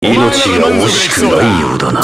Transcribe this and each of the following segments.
命が惜しくないようだな。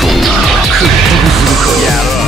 不是不是不可言是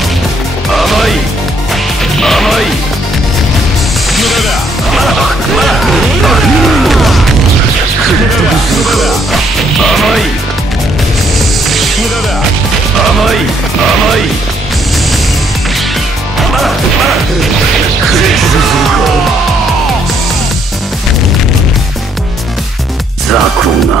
zakuna.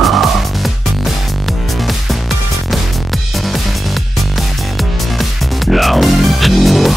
Round two,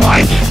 fight.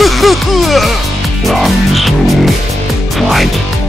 I'm so fight!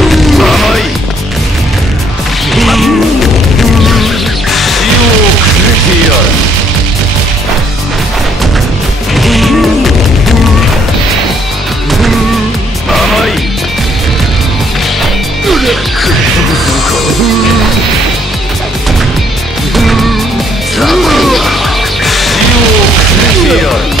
Sakura!